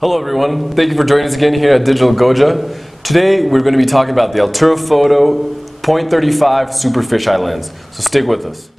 Hello everyone, thank you for joining us again here at Digital Goja. Today we're going to be talking about the Altura Photo .35 Super Fisheye lens, so stick with us.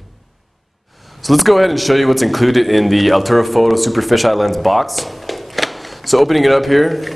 So let's go ahead and show you what's included in the Altura Photo Super Fisheye lens box. So opening it up here,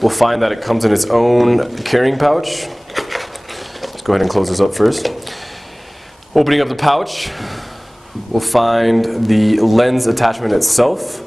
we'll find that it comes in its own carrying pouch. Let's go ahead and close this up first. Opening up the pouch, we'll find the lens attachment itself,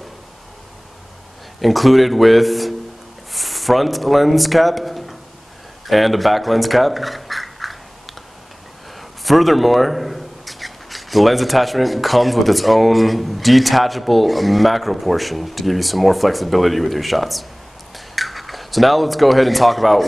included with front lens cap and a back lens cap. Furthermore, the lens attachment comes with its own detachable macro portion to give you some more flexibility with your shots. So now let's go ahead and talk about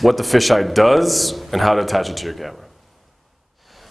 what the fisheye does and how to attach it to your camera.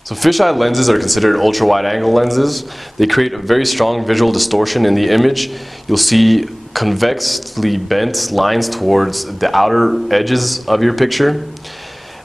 So fisheye lenses are considered ultra wide angle lenses. They create a very strong visual distortion in the image. You'll see convexly bent lines towards the outer edges of your picture.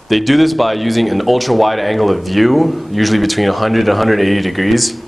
They do this by using an ultra wide angle of view, usually between 100 and 180 degrees.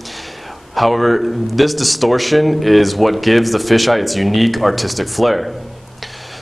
However, this distortion is what gives the fisheye its unique artistic flair.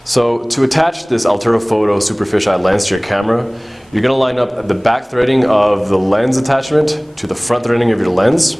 So to attach this Altura Photo Super Fisheye lens to your camera, you're going to line up the back threading of the lens attachment to the front threading of your lens.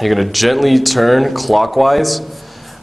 You're going to gently turn clockwise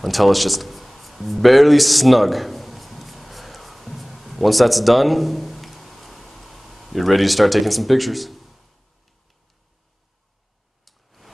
until it's just barely snug. Once that's done, you're ready to start taking some pictures.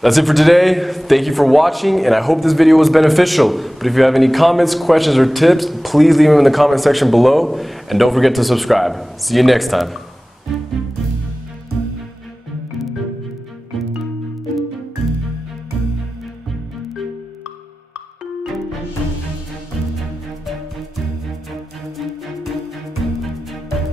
That's it for today. Thank you for watching, and I hope this video was beneficial. But if you have any comments, questions, or tips, please leave them in the comment section below, and don't forget to subscribe. See you next time.